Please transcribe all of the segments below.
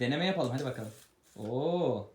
Deneme yapalım hadi bakalım. Oo.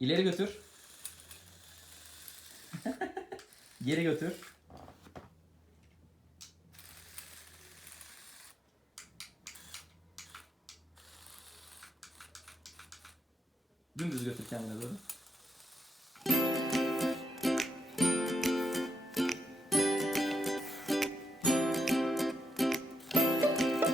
İleri götür. Geri götür. Dümdüz götür kendine doğru.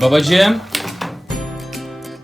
Babacığım.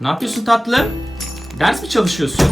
Ne yapıyorsun tatlım? Ders mi çalışıyorsun?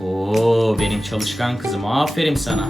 Oo benim çalışkan kızım. Aferin sana.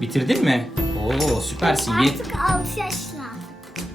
Bitirdin mi? Oo süpersin. Artık 6 yaşlı.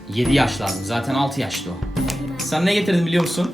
7 yaş lazım. Zaten 6 yaşlı o. Sen ne getirdin biliyor musun?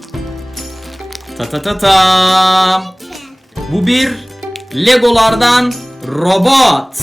Ta ta ta ta. Bu bir Legolardan robot.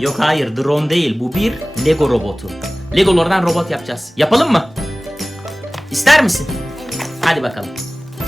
Yok hayır drone değil. Bu bir Lego robotu. Legolardan robot yapacağız. Yapalım mı? İster misin? Hadi bakalım.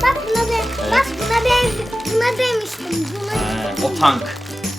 Bak buna be, bak buna benz, buna demiştim. Buna. Ee, o tank.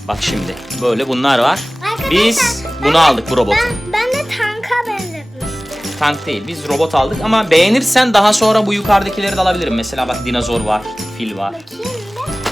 Bak şimdi böyle bunlar var. Arkadaşlar, Biz ben bunu de- aldık bu robotu. Ben, ben de tanka benzetmiştim. Tank değil biz robot aldık ama beğenirsen daha sonra bu yukarıdakileri de alabilirim. Mesela bak dinozor var, fil var. Bakayım da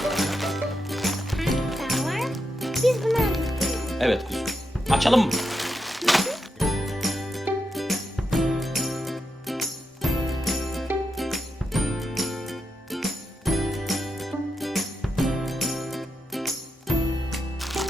Evet kuzum. Açalım mı?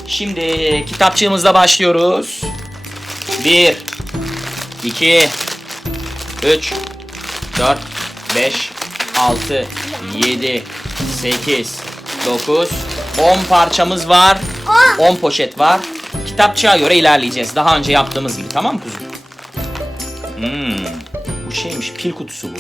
Şimdi kitapçığımızla başlıyoruz. 1 2 3 4 5 6 7 8 9 10 parçamız var. On. 10 poşet var. Kitapçığa göre ilerleyeceğiz. Daha önce yaptığımız gibi. Tamam mı kuzum? Hmm. Bu şeymiş. Pil kutusu bu.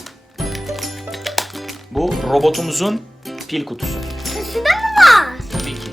Bu robotumuzun pil kutusu. Sesi de mi var? Tabii ki.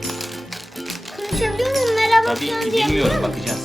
Konuşabiliyor muyum? Merhaba Tabii ki diyebiliyor bilmiyorum. muyum? Bakacağız.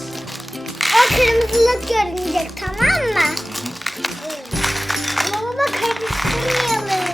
O kırmızılık görünecek tamam mı? Baba da karıştırmayalım.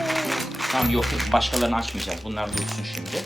Tamam yok. Başkalarını açmayacağız. Bunlar dursun şimdi.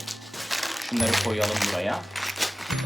Şunları koyalım buraya.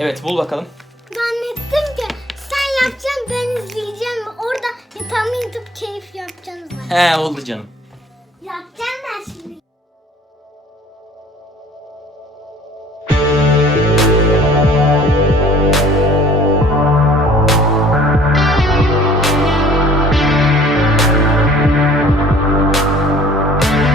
Evet bul bakalım. Zannettim ki sen yapacaksın ben izleyeceğim. Orada vitamin tıp keyif yapacaksınız. He oldu canım.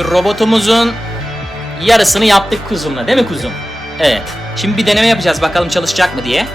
Şimdi robotumuzun yarısını yaptık kuzumla değil mi kuzum? Evet. Şimdi bir deneme yapacağız bakalım çalışacak mı diye.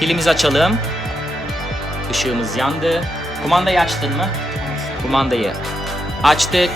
Pilimizi açalım. Işığımız yandı. Kumandayı açtın mı? Kumandayı açtık.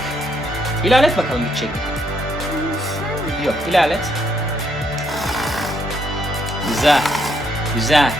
İlerlet bakalım bitecek mi? Yok ilerlet. Güzel. Güzel.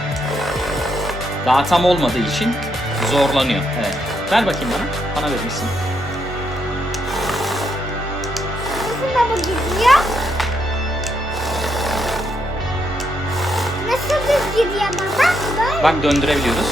Daha tam olmadığı için zorlanıyor. Evet. Ver bakayım bana. Bana vermişsin. Bak döndürebiliyoruz.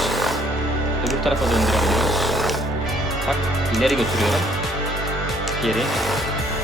Öbür tarafa döndürebiliyoruz. Bak ileri götürüyorum. Geri.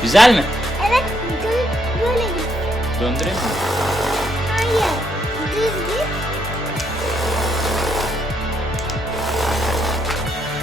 Güzel mi? Evet böyle gidiyor. Döndüreyim mi? Hayır. Düz git.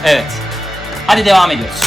Evet. Hadi devam ediyoruz.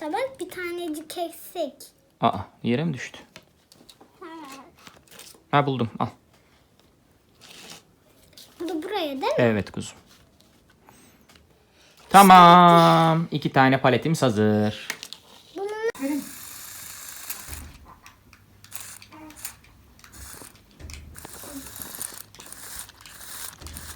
tabak bir tanecik eksik. Aa yere mi düştü? Evet. Ha buldum al. Bu da buraya değil mi? Evet kuzum. Tamam. İki tane paletimiz hazır.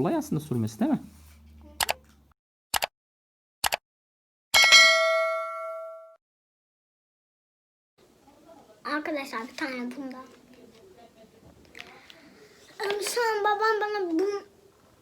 Kolay aslında sürmesi değil mi? Arkadaşlar bir tane bundan. Ama Şu an babam bana bu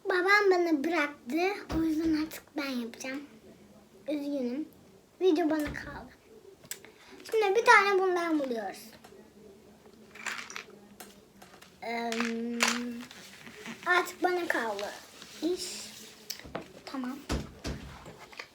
babam bana bıraktı. O yüzden artık ben yapacağım. Üzgünüm. Video bana kaldı. Şimdi bir tane bundan buluyoruz. Eee, artık bana kaldı. İş. Tamam.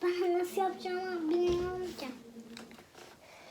Ben nasıl yapacağımı bilmiyorum ki.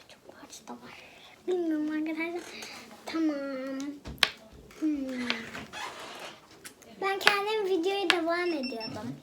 Çok parça da var. Bilmiyorum arkadaşlar. Tamam. Hmm. Ben kendim videoya devam ediyordum.